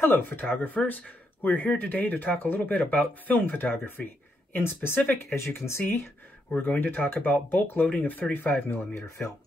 Hello photographers! We're here today to talk a little bit about film photography. In specific, as you can see, we're going to talk about bulk loading of 35mm film.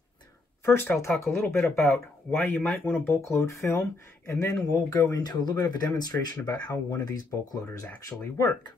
First, I'll talk a little bit about why you might want to bulk load film, and then we'll go into a little bit of a demonstration about how one of these bulk loaders actually work.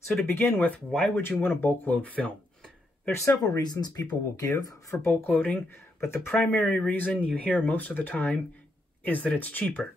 So to begin with, why would you want to bulk load film? There's several reasons people will give for bulk loading, but the primary reason you hear most of the time is that it's cheaper.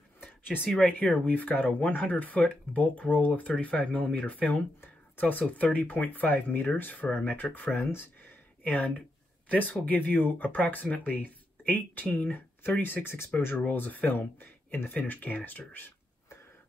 You see right here, we've got a 100 foot bulk roll of 35 millimeter film. It's also 30.5 meters for our metric friends. And this will give you approximately 18 36 exposure rolls of film in the finished canisters.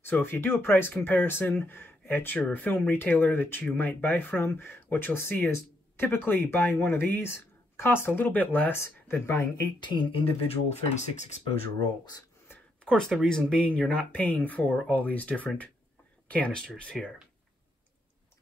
So if you do a price comparison at your film retailer that you might buy from, what you'll see is typically buying one of these costs a little bit less than buying 18 individual 36 exposure rolls. Of course, the reason being you're not paying for all these different canisters here.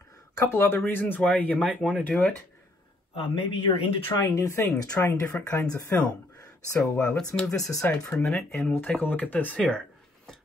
A couple other reasons why you might want to do it. Uh, maybe you're into trying new things, trying different kinds of film. So uh, let's move this aside for a minute and we'll take a look at this here.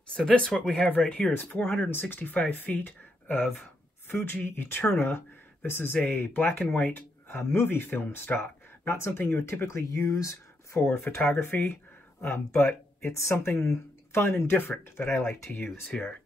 So this, what we have right here, is 465 feet of Fuji Eterna. This is a black and white uh, movie film stock. Not something you would typically use for photography, um, but it's something fun and different that I like to use here.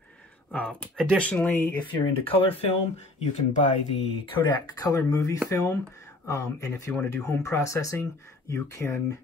Uh, additionally, if you're into color film, you can buy the Kodak Color Movie Film. Um, and if you want to do home processing, you can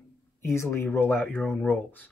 easily roll out your own rolls.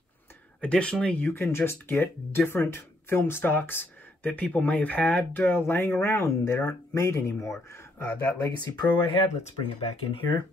Additionally, you can just get different film stocks that people may have had uh, laying around that aren't made anymore. Uh, that Legacy Pro I had, let's bring it back in here.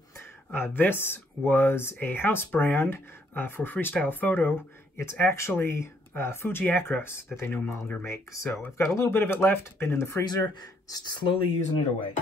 Uh, this was a house brand uh, for freestyle photo, it's actually uh, Fuji Acros that they no longer make. So I've got a little bit of it left, been in the freezer, slowly using it away.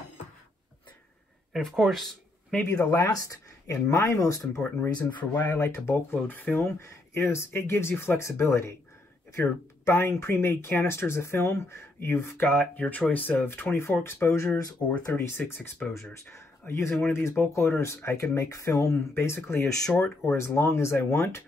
And of course, maybe the last and my most important reason for why I like to bulk load film is it gives you flexibility. If you're buying pre-made canisters of film, you've got your choice of 24 exposures or 36 exposures. Using one of these bulk loaders, I can make film basically as short or as long as I want.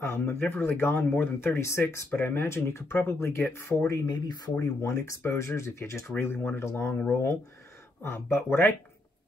Um, I've never really gone more than 36, but I imagine you could probably get 40, maybe 41 exposures if you just really wanted a long roll. Um, but what I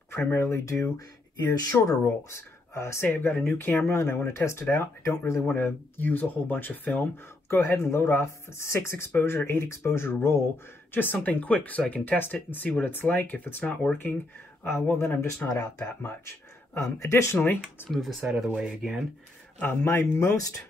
primarily do is shorter rolls. Uh, say I've got a new camera and I want to test it out. I don't really want to use a whole bunch of film. Go ahead and load off six exposure, eight exposure roll, just something quick so I can test it and see what it's like. If it's not working, uh, well, then I'm just not out that much. Um, additionally, let's move this out of the way again. Uh, my most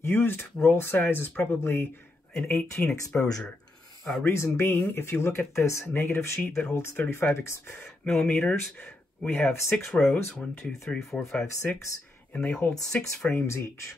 used roll size is probably an 18 exposure. Uh, reason being, if you look at this negative sheet that holds 35 millimeters, we have six rows, one, two, three, four, five, six, and they hold six frames each.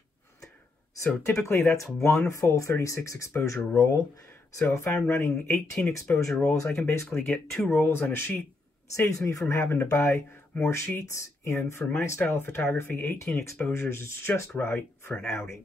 So typically that's one full 36 exposure roll. So if I'm running 18 exposure rolls, I can basically get two rolls on a sheet saves me from having to buy more sheets. And for my style of photography, 18 exposures is just right for an outing.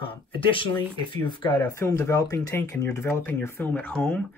Um, additionally, if you've got a film developing tank and you're developing your film at home,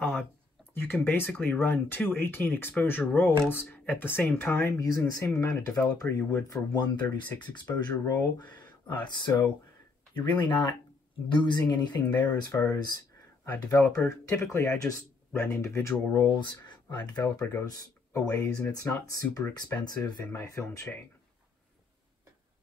uh, you can basically run two 18 exposure rolls at the same time using the same amount of developer you would for one 36 exposure roll. Uh, so you're really not losing anything there as far as a developer. Typically, I just run individual rolls uh, developer goes a ways and it's not super expensive in my film chain.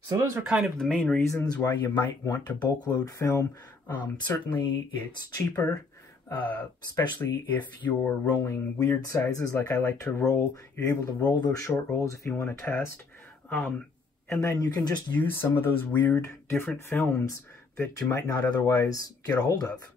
So those are kind of the main reasons why you might want to bulk load film. Um, certainly it's cheaper, uh, especially if you're rolling weird sizes like I like to roll. You're able to roll those short rolls if you want to test. Um, and then you can just use some of those weird different films that you might not otherwise get a hold of.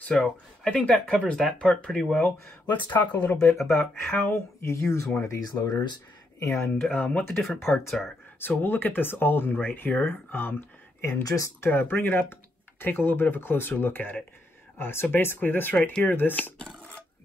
So I think that covers that part pretty well. Let's talk a little bit about how you use one of these loaders and um, what the different parts are. So we'll look at this Alden right here um, and just uh, bring it up, take a little bit of a closer look at it. Uh, so basically this right here, this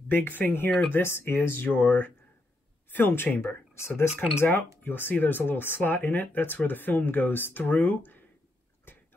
big thing here, this is your film chamber. So this comes out, you'll see there's a little slot in it. That's where the film goes through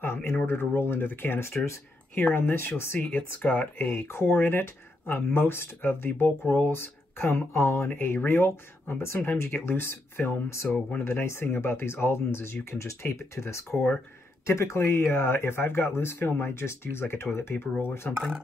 um, in order to roll into the canisters. Here on this, you'll see it's got a core in it. Um, most of the bulk rolls come on a reel, um, but sometimes you get loose film. So one of the nice thing about these Aldens is you can just tape it to this core, Typically, uh, if I've got loose film, I just use like a toilet paper roll or something.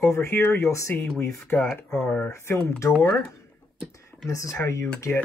Over here, you'll see we've got our film door. And this is how you get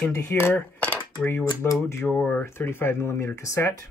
into here, where you would load your 35 millimeter cassette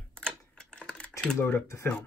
to load up the film.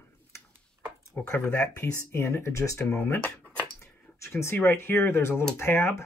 We'll cover that piece in just a moment. As you can see right here, there's a little tab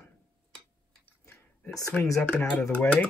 that swings up and out of the way.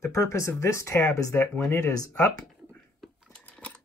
The purpose of this tab is that when it is up,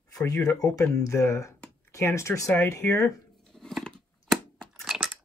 for you to open the canister side here,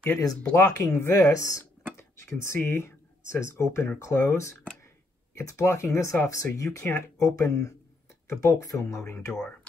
it is blocking this. As you can see, it says open or close. It's blocking this off so you can't open the bulk film loading door.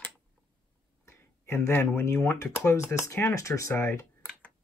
And then when you want to close this canister side,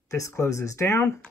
this closes down.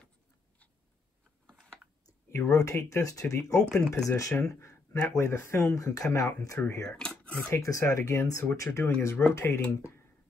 You rotate this to the open position that way the film can come out and through here. Let me take this out again. So what you're doing is rotating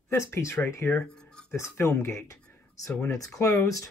this piece right here, this film gate. So when it's closed,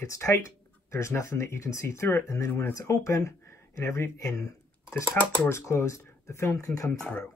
it's tight. There's nothing that you can see through it. And then when it's open and every and this top door is closed, the film can come through.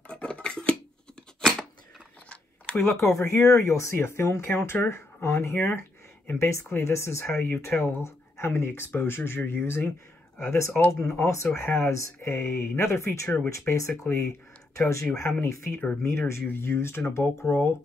If we look over here, you'll see a film counter on here. And basically this is how you tell how many exposures you're using. Uh, this Alden also has a, another feature which basically tells you how many feet or meters you've used in a bulk roll.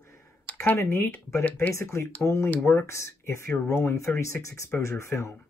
Kind of neat, but it basically only works if you're rolling 36 exposure film.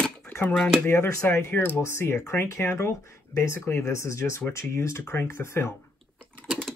If we come around to the other side here, we'll see a crank handle. Basically, this is just what you use to crank the film.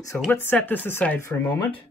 So let's set this aside for a moment,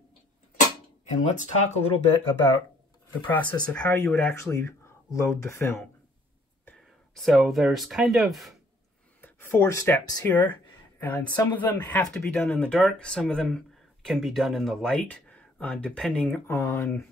and let's talk a little bit about the process of how you would actually load the film. So there's kind of four steps here, and some of them have to be done in the dark, some of them can be done in the light, uh, depending on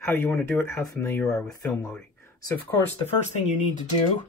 how you want to do it, how familiar you are with film loading. So of course, the first thing you need to do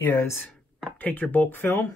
is take your bulk film,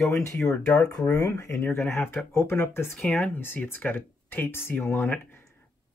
go into your dark room, and you're going to have to open up this can. You see it's got a tape seal on it.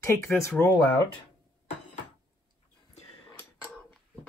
Take this roll out,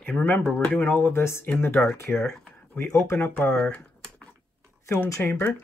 and remember, we're doing all of this in the dark here. We open up our film chamber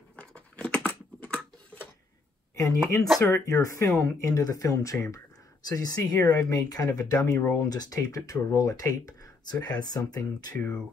and you insert your film into the film chamber. So you see here, I've made kind of a dummy roll and just taped it to a roll of tape so it has something to,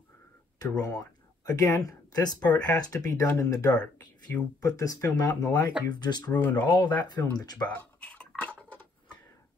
to roll on. Again, this part has to be done in the dark. If you put this film out in the light, you've just ruined all that film that you bought.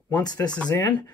Once this is in,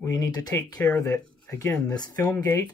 we need to take care that again, this film gate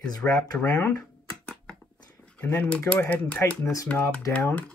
is wrapped around. And then we go ahead and tighten this knob down.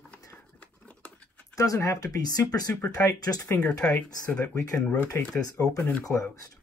Doesn't have to be super, super tight, just finger tight so that we can rotate this open and closed.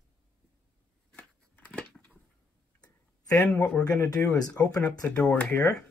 Then what we're going to do is open up the door here.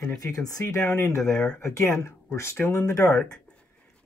And if you can see down into there, again, we're still in the dark,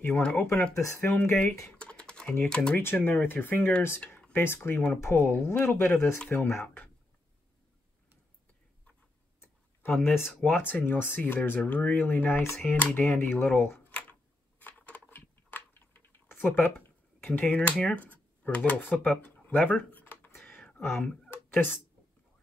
you want to open up this film gate and you can reach in there with your fingers. Basically, you want to pull a little bit of this film out. On this Watson, you'll see there's a really nice handy-dandy little flip-up container here, or a little flip-up lever. Um, this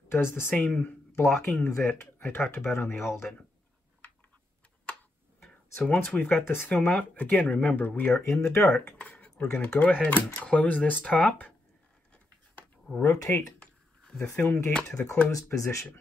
does the same blocking that I talked about on the Alden. So once we've got this film out, again, remember, we are in the dark. We're going to go ahead and close this top, rotate the film gate to the closed position.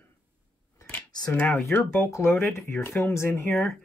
So now you're bulk loaded, your film's in here,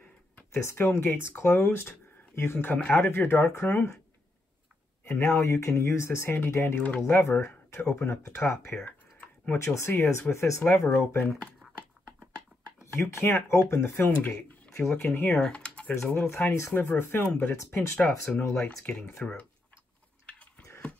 this film gate's closed, you can come out of your darkroom, and now you can use this handy dandy little lever to open up the top here. And what you'll see is with this lever open, you can't open the film gate. If you look in here, there's a little tiny sliver of film, but it's pinched off so no light's getting through.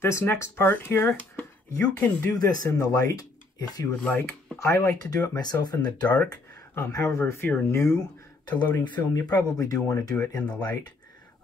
This next part here, you can do this in the light if you would like. I like to do it myself in the dark. Um, however, if you're new to loading film, you probably do want to do it in the light.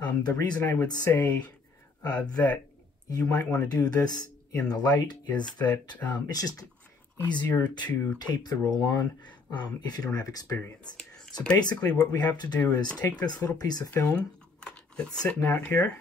Um, the reason I would say uh, that you might want to do this in the light is that um, it's just easier to tape the roll on um, if you don't have experience. So basically what we have to do is take this little piece of film that's sitting out here,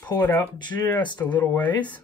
pull it out just a little ways,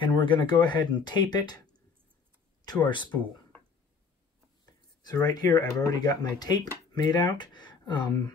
and we're going to go ahead and tape it to our spool. So right here, I've already got my tape made out. Um,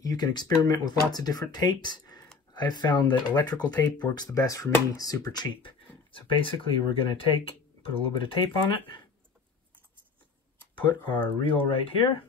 you can experiment with lots of different tapes. I've found that electrical tape works the best for me, super cheap. So basically we're going to take, put a little bit of tape on it, put our reel right here,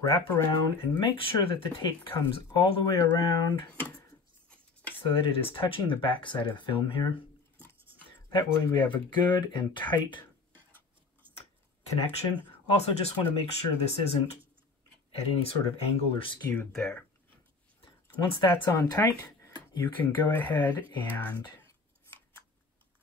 wrap around, and make sure that the tape comes all the way around so that it is touching the back side of the film here. That way we have a good and tight connection. Also just want to make sure this isn't at any sort of angle or skewed there. Once that's on tight, you can go ahead and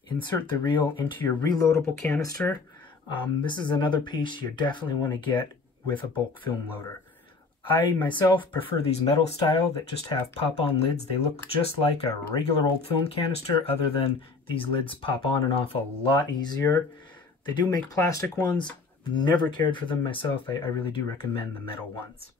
insert the reel into your reloadable canister. Um, this is another piece you definitely want to get with a bulk film loader. I myself prefer these metal style that just have pop-on lids. They look just like a regular old film canister other than these lids pop on and off a lot easier. They do make plastic ones. Never cared for them myself. I, I really do recommend the metal ones.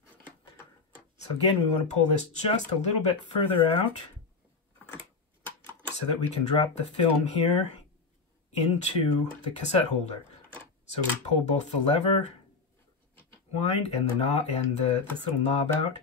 So again, we want to pull this just a little bit further out so that we can drop the film here into the cassette holder. So we pull both the lever wind and the knob and the this little knob out.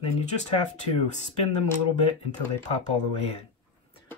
And then you just have to spin them a little bit until they pop all the way in.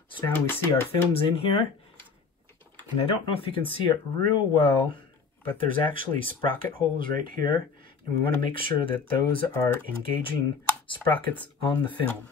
So now we see our films in here. And I don't know if you can see it real well, but there's actually sprocket holes right here. And we want to make sure that those are engaging sprockets on the film.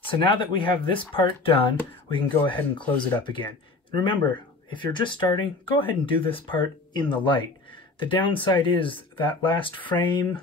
So now that we have this part done, we can go ahead and close it up again. Remember, if you're just starting, go ahead and do this part in the light. The downside is that last frame,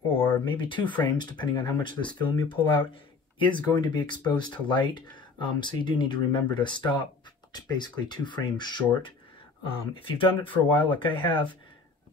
or maybe two frames, depending on how much of this film you pull out, is going to be exposed to light. Um, so you do need to remember to stop to basically two frames short. Um, if you've done it for a while, like I have,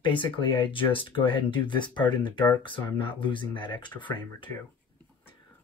basically I just go ahead and do this part in the dark so I'm not losing that extra frame or two.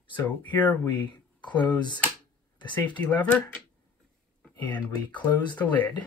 So here we close the safety lever and we close the lid.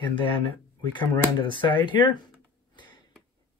And then we come around to the side here.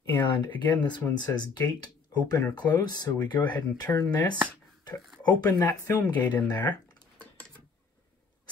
And again, this one says gate open or close. So we go ahead and turn this to open that film gate in there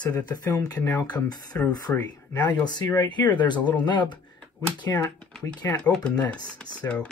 so that the film can now come through free. Now you'll see right here, there's a little nub. We can't, we can't open this. So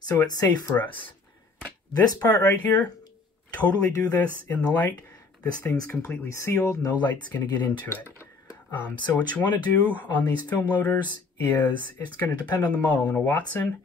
so it's safe for us. This part right here, totally do this in the light. This thing's completely sealed, no light's gonna get into it. Um, so what you wanna do on these film loaders is, it's gonna depend on the model. In a Watson,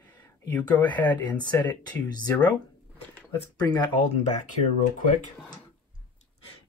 you go ahead and set it to zero. Let's bring that Alden back here real quick.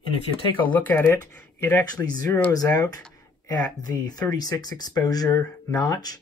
And if you take a look at it, it actually zeroes out at the 36 exposure notch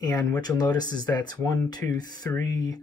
and what you'll notice is that's one, two, three,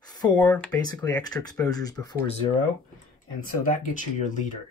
four, basically extra exposures before zero. And so that gets you your leader.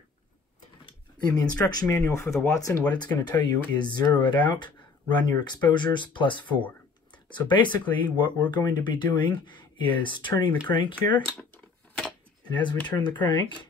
In the instruction manual for the Watson, what it's going to tell you is zero it out, run your exposures plus four. So basically what we're going to be doing is turning the crank here. And as we turn the crank,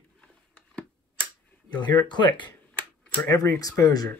you'll hear it click for every exposure.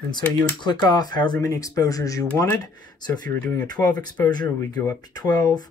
And so you would click off however many exposures you wanted. So if you were doing a 12 exposure, we'd go up to 12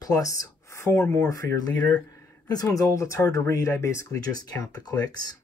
plus four more for your leader. This one's old, it's hard to read. I basically just count the clicks.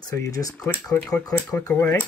So you just click, click, click, click, click away.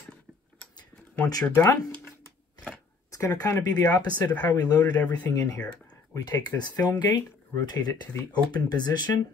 Once you're done, it's going to kind of be the opposite of how we loaded everything in here. We take this film gate, rotate it to the open position.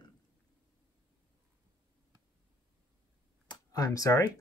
I'm sorry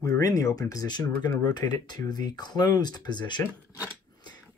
we were in the open position, we're going to rotate it to the closed position.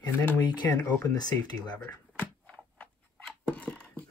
And then we can open the safety lever.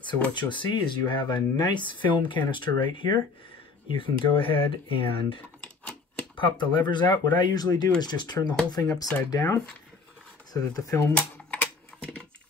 So what you'll see is you have a nice film canister right here. You can go ahead and pop the levers out. What I usually do is just turn the whole thing upside down so that the film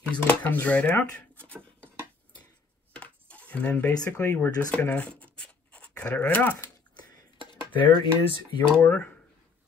easily comes right out. And then basically we're just going to cut it right off there is your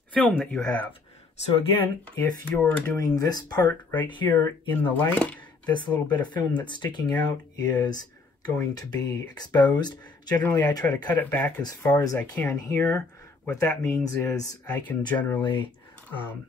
film that you have. So again, if you're doing this part right here in the light, this little bit of film that's sticking out is going to be exposed. Generally, I try to cut it back as far as I can here. What that means is I can generally um,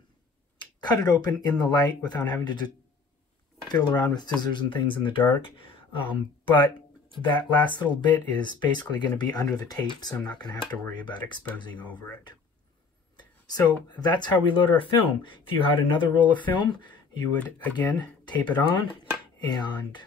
cut it open in the light without having to fiddle around with scissors and things in the dark. Um, but that last little bit is basically going to be under the tape, so I'm not going to have to worry about exposing over it. So that's how we load our film. If you had another roll of film, you would, again, tape it on and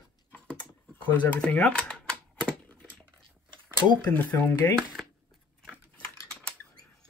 close everything up, open the film gate,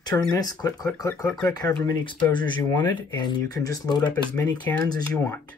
turn this, click, click, click, click, click, however many exposures you wanted, and you can just load up as many cans as you want.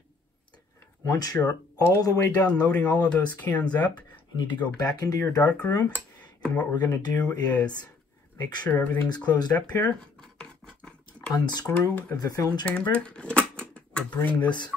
Once you're all the way done loading all of those cans up, you need to go back into your dark room. and what we're going to do is make sure everything's closed up here, unscrew the film chamber, we'll bring this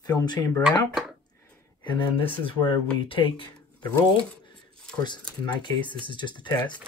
film chamber out, and then this is where we take the roll, of course in my case this is just a test,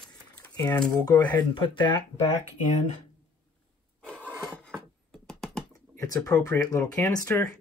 and we'll go ahead and put that back in. Its appropriate little canister,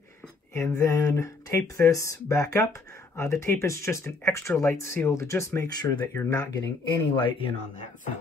and then tape this back up. Uh, the tape is just an extra light seal to just make sure that you're not getting any light in on that film.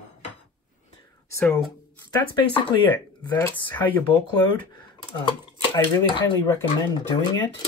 So that's basically it. That's how you bulk load. Um, I really highly recommend doing it.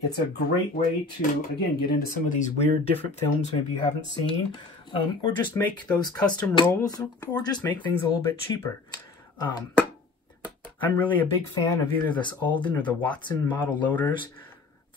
It's a great way to, again, get into some of these weird different films maybe you haven't seen, um, or just make those custom rolls, or just make things a little bit cheaper. Um, I'm really a big fan of either this Alden or the Watson model loaders.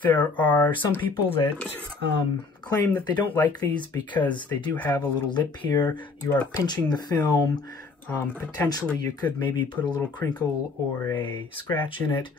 There are some people that um, claim that they don't like these because they do have a little lip here. You are pinching the film. Um, potentially you could maybe put a little crinkle or a scratch in it.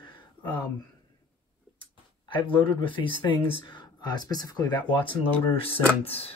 Um, I've loaded with these things, uh, specifically that Watson loader since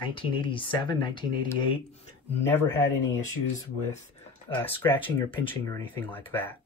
1987, 1988. Never had any issues with uh, scratching or pinching or anything like that.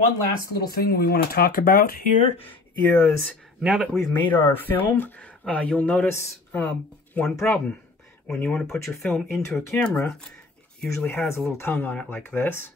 One last little thing we want to talk about here is now that we've made our film, uh, you'll notice um, one problem. When you want to put your film into a camera, it usually has a little tongue on it like this.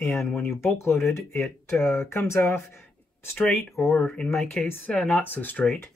And when you bulk load it, it uh, comes off straight, or in my case, uh, not so straight.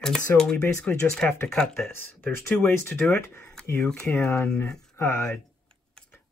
And so we basically just have to cut this. There's two ways to do it. You can uh,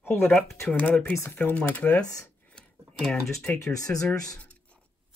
hold it up to another piece of film like this, and just take your scissors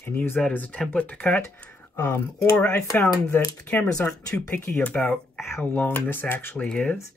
and use that as a template to cut. Um, or I found that cameras aren't too picky about how long this actually is.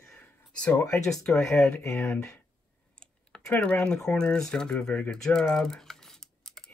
So I just go ahead and try to round the corners, don't do a very good job,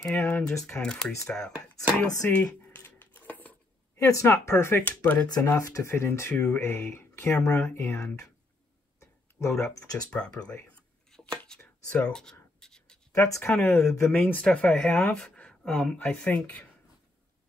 and just kind of freestyle it. So you'll see it's not perfect, but it's enough to fit into a camera and load up just properly. So that's kind of the main stuff I have. Um, I think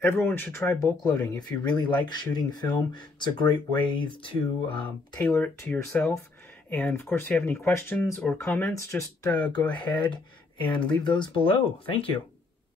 everyone should try bulk loading. If you really like shooting film, it's a great way to um, tailor it to yourself. And of course, if you have any questions or comments, just uh, go ahead and leave those below. Thank you.